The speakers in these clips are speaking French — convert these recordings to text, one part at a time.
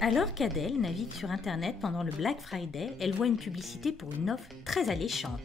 Alors qu'Adèle navigue sur Internet pendant le Black Friday, elle voit une publicité pour une offre très alléchante.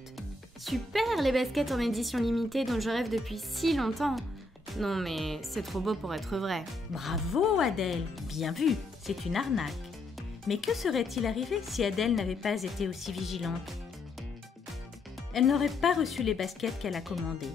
Super les baskets en édition limitée dont je rêve depuis si longtemps. Non mais c'est trop beau pour être vrai. Bravo Adèle, bien vu, c'est une arnaque. Mais que serait-il arrivé si Adèle n'avait pas été aussi vigilante? Elle n'aurait pas reçu les baskets qu'elle a commandées.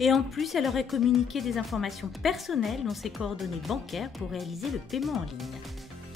Et en plus, elle aurait communiqué des informations personnelles dont ses coordonnées bancaires pour réaliser le paiement en ligne.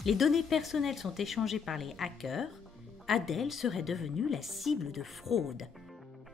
Les données personnelles sont échangées par les hackers. Adèle serait devenue la cible de fraude.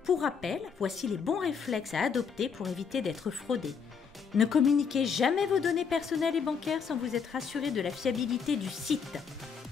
Pour rappel, voici les bons réflexes à adopter pour éviter d'être fraudé. Ne communiquez jamais vos données personnelles et bancaires sans vous être assuré de la fiabilité du site.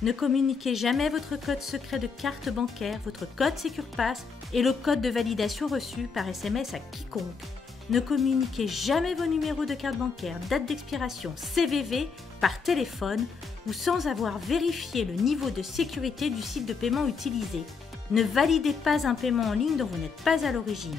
Ne communiquez jamais votre code secret de carte bancaire, votre code SecurePass et le code de validation reçu par SMS à quiconque. Ne communiquez jamais vos numéros de carte bancaire, date d'expiration, CVV par téléphone ou sans avoir vérifié le niveau de sécurité du site de paiement utilisé. Ne validez pas un paiement en ligne dont vous n'êtes pas à l'origine.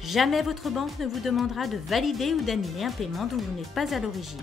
Jamais votre banque ne vous demandera de valider ou d'annuler un paiement dont vous n'êtes pas à l'origine.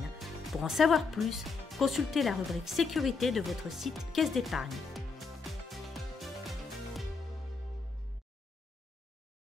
Pour en savoir plus, consultez la rubrique sécurité de votre site Caisse d'épargne.